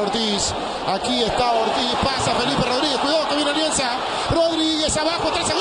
Ortiz. Aquí está Ortiz, pasa Felipe Rodríguez. Cuidado que viene Alianza. Rodríguez abajo, 3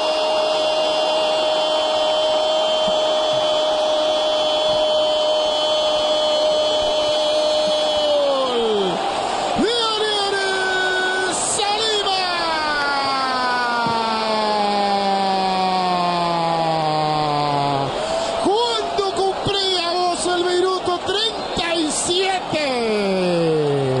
37.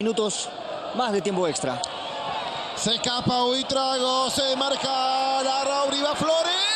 Minutos más de tiempo extra. Se escapa Huitrago, se marca la Rauri, va Flores.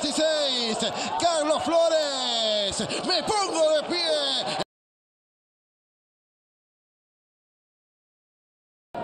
16. Carlos Flores, me pongo de pie.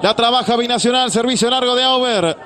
La trabaja Binacional, servicio largo de Auber.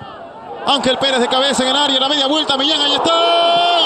Ángel Pérez de cabeza en el área, la media vuelta, Millán, ahí está.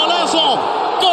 ¡Golazo! ¡Gol!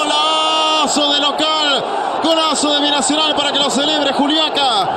¡Golazo de local! Golazo de Binacional para que lo celebre Juliaca.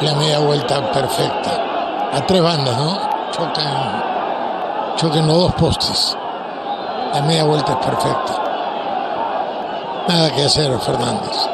La media vuelta perfecta. A tres bandas, ¿no? Chocan, chocan los dos postes. La media vuelta es perfecta. Nada que hacer, Fernández.